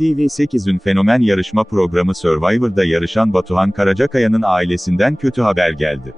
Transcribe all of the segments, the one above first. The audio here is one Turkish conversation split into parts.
TV8'ün fenomen yarışma programı Survivor'da yarışan Batuhan Karacakaya'nın ailesinden kötü haber geldi.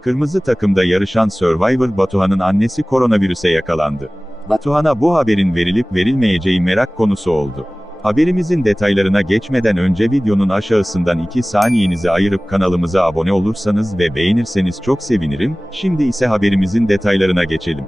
Kırmızı takımda yarışan Survivor Batuhan'ın annesi koronavirüse yakalandı. Batuhan'a bu haberin verilip verilmeyeceği merak konusu oldu. Haberimizin detaylarına geçmeden önce videonun aşağısından 2 saniyenizi ayırıp kanalımıza abone olursanız ve beğenirseniz çok sevinirim, şimdi ise haberimizin detaylarına geçelim.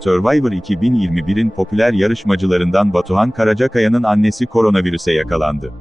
Survivor 2021'in popüler yarışmacılarından Batuhan Karacakaya'nın annesi koronavirüse yakalandı.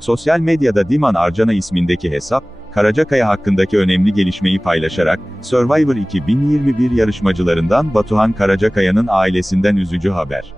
Sosyal medyada Diman Arcana ismindeki hesap, Karacakaya hakkındaki önemli gelişmeyi paylaşarak, Survivor 2021 yarışmacılarından Batuhan Karacakaya'nın ailesinden üzücü haber.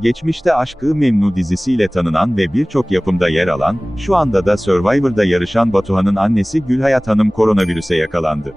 Geçmişte Aşkı Memnu dizisiyle tanınan ve birçok yapımda yer alan, şu anda da Survivor'da yarışan Batuhan'ın annesi Gülhayat Hanım koronavirüse yakalandı.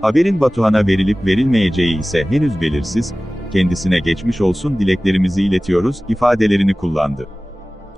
Haberin Batuhan'a verilip verilmeyeceği ise henüz belirsiz, kendisine geçmiş olsun dileklerimizi iletiyoruz, ifadelerini kullandı.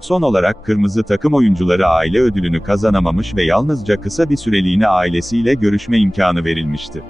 Son olarak kırmızı takım oyuncuları aile ödülünü kazanamamış ve yalnızca kısa bir süreliğine ailesiyle görüşme imkanı verilmişti.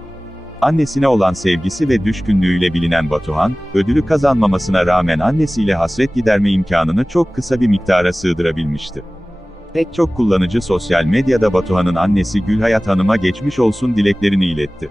Annesine olan sevgisi ve düşkünlüğüyle bilinen Batuhan, ödülü kazanmamasına rağmen annesiyle hasret giderme imkanını çok kısa bir miktara sığdırabilmişti. Pek çok kullanıcı sosyal medyada Batuhan'ın annesi Gülhayat Hanım'a geçmiş olsun dileklerini iletti.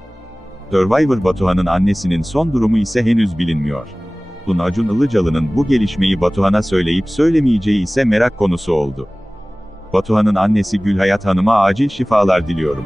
Survivor Batuhan'ın annesinin son durumu ise henüz bilinmiyor. Bun Acun Ilıcalı'nın bu gelişmeyi Batuhan'a söyleyip söylemeyeceği ise merak konusu oldu. Batuhan'ın annesi Gülhayat Hanım'a acil şifalar diliyorum.